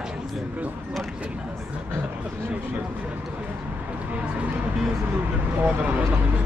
Thank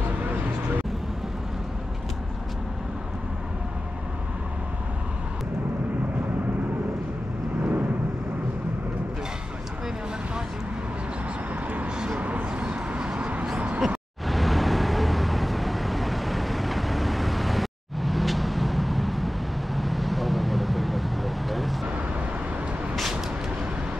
you.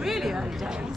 really? Early days.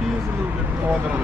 He is a little bit more than a